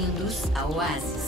bem-vindos ao Oasis.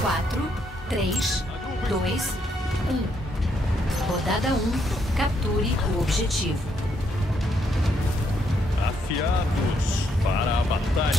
4, 3, 2, 1. Rodada 1. Capture o objetivo. Afiados para a batalha.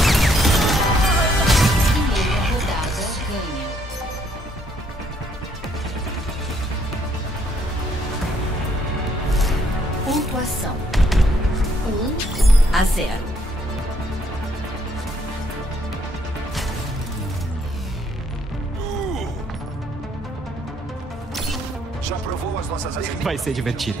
Divertido.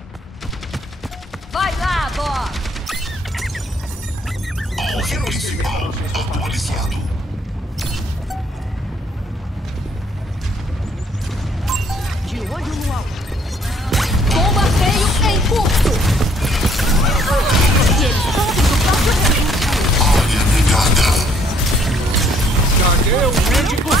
magical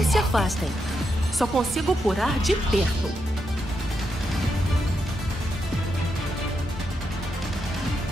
não se afastem. Só consigo curar de perto.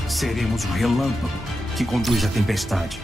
Seremos o relâmpago que conduz a tempestade.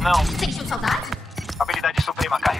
Não, Sentiu saudade? habilidade suprema carrega.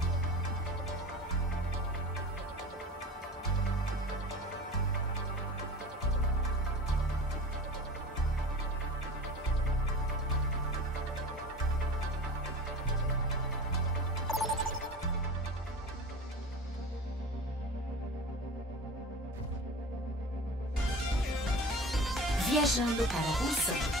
viajando para Busan.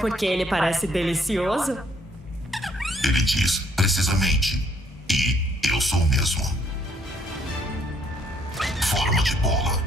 porque ele parece delicioso? Ele diz precisamente. E eu sou o mesmo. Forma de bola.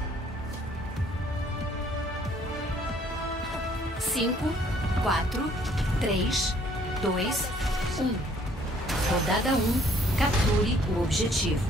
Cinco, quatro, três, dois, um. Rodada um. Capture o objetivo.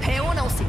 Reúnam-se.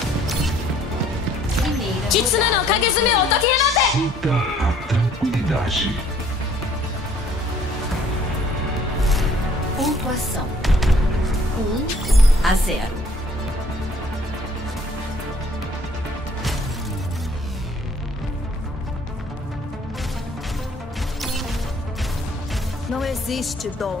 Existe dom.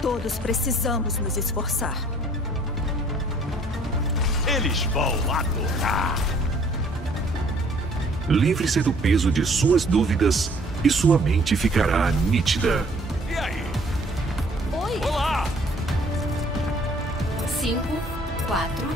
Todos precisamos nos esforçar. Eles vão adorar. Livre-se do peso de suas dúvidas e sua mente ficará nítida. E aí? Oi! Olá! 5, 4,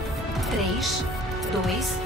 3, 2,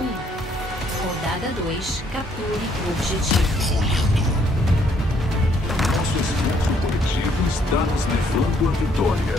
1. Rodada 2. Capture o objetivo. Nosso esforço coletivo está nos levando à vitória.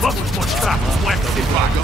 Vamos mostrar como é que se paga.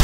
O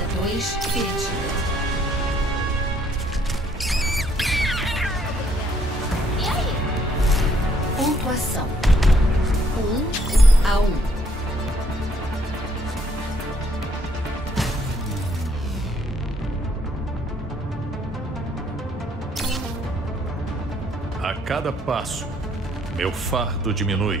diminui.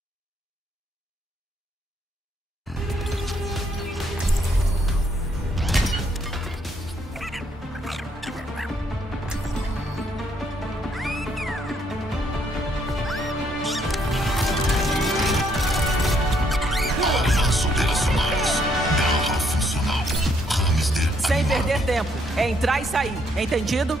Entrar e sair. Entendido?